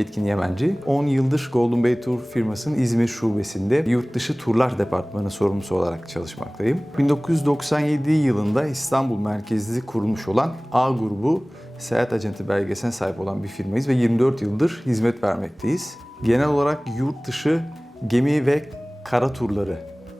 Yetkin Yemenci. 10 yıldır Golden Bay Tour firmasının İzmir şubesinde yurt dışı turlar departmanı sorumlusu olarak çalışmaktayım. 1997 yılında İstanbul merkezli kurulmuş olan A grubu seyahat acenti belgesine sahip olan bir firmayız ve 24 yıldır hizmet vermekteyiz. Genel olarak yurt dışı gemi ve kara turları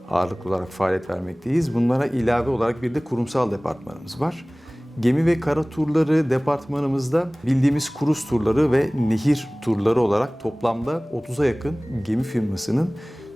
ağırlıklı olarak faaliyet vermekteyiz. Bunlara ilave olarak bir de kurumsal departmanımız var. Gemi ve kara turları departmanımızda bildiğimiz kruz turları ve nehir turları olarak toplamda 30'a yakın gemi firmasının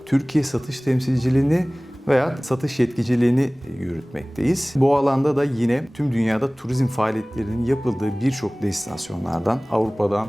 Türkiye satış temsilciliğini veya satış yetkiciliğini yürütmekteyiz. Bu alanda da yine tüm dünyada turizm faaliyetlerinin yapıldığı birçok destinasyonlardan Avrupa'dan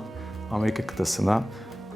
Amerika kıtasına,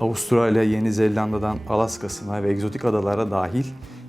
Avustralya, Yeni Zelanda'dan Alaska'sına ve egzotik adalara dahil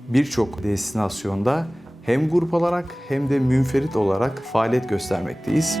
birçok destinasyonda hem grup olarak hem de münferit olarak faaliyet göstermekteyiz.